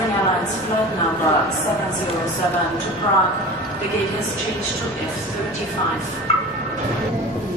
Austrian Airlines flight number 707 to Prague. The gate has changed to F35.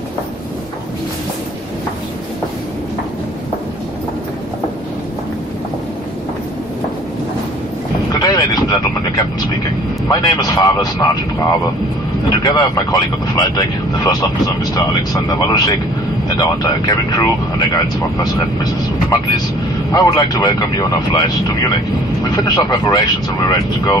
gentlemen, your captain speaking. My name is Fares Najib Rabe, and together with my colleague on the flight deck, the first officer Mr. Alexander Walushik, and our entire cabin crew, under guidance guides for President Mrs. Mantlis, I would like to welcome you on our flight to Munich. We finished our preparations and we're ready to go,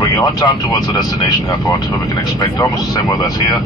bringing on time towards the destination airport, where we can expect almost the same weather as here.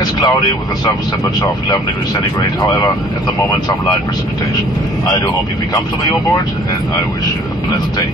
It's cloudy with a surface temperature of 11 degrees centigrade, however, at the moment some light precipitation. I do hope you will be comfortably on board, and I wish you a pleasant day.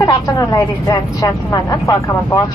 Good afternoon, ladies and gentlemen, and welcome on board.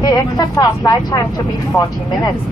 We accept our flight time to be 40 minutes.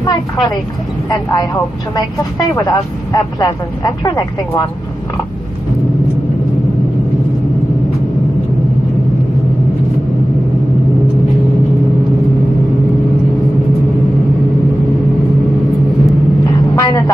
My colleagues and I hope to make your stay with us a pleasant and relaxing one.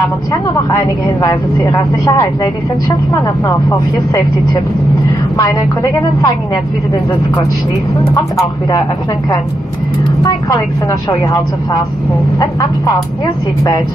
Damen und Herren, nur noch einige Hinweise zu Ihrer Sicherheit. Ladies and Gentlemen, and now for few safety tips. Meine Kolleginnen zeigen Ihnen jetzt, wie Sie den Sitz kurz schließen und auch wieder öffnen können. My colleagues will now show you how to fasten and unfasten your seatbelt.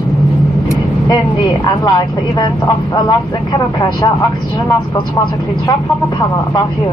In the unlikely event of a loss in cabin pressure, oxygen mask automatically drop from the panel above you.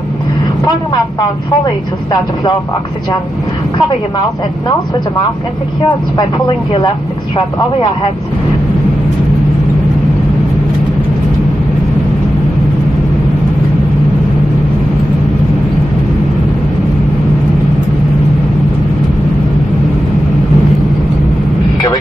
Pull your mask down fully to start the flow of oxygen. Cover your mouth and nose with a mask and secure it by pulling the elastic strap over your head.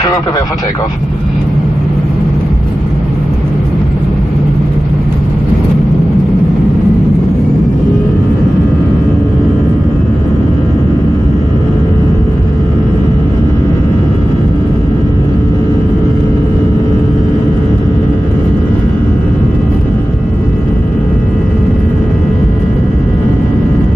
Clear prepare for takeoff.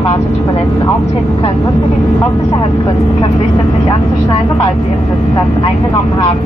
unerwartet Turbulenzen auftreten können und Sie aus Sicherheitsgründen verpflichtet, sich anzuschneiden, sobald Sie Ihren Sitzplatz eingenommen haben.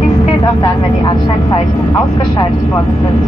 Dies gilt auch dann, wenn die Anschneidzeichen ausgeschaltet worden sind.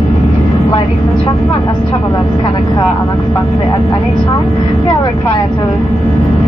Ladies and gentlemen, as turbulence can occur unexpectedly at any time, you are required to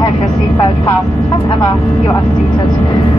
have your seatbelt fastened whenever you are seated.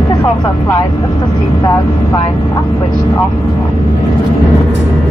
This also applies if the seatbelt signs are switched off.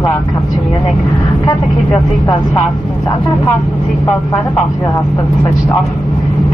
welcome to Munich. Kindly keep your seatbelts fastened until fastened seatbelts sign above your husband switched off.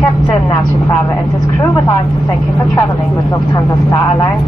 Captain Najib Baba and his crew would like to thank you for traveling with Lufthansa Star Alliance.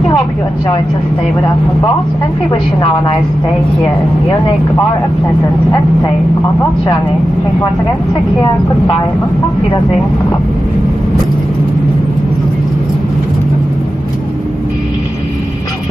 We hope you enjoyed your stay with us on board and we wish you now a nice day here in Munich or a pleasant and safe onward journey. Thank you once again, take care, goodbye and auf Wiedersehen.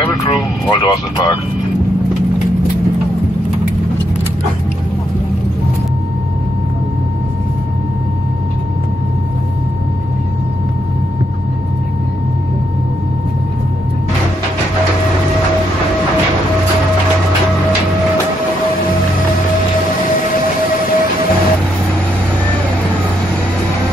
cabin crew, all doors at park.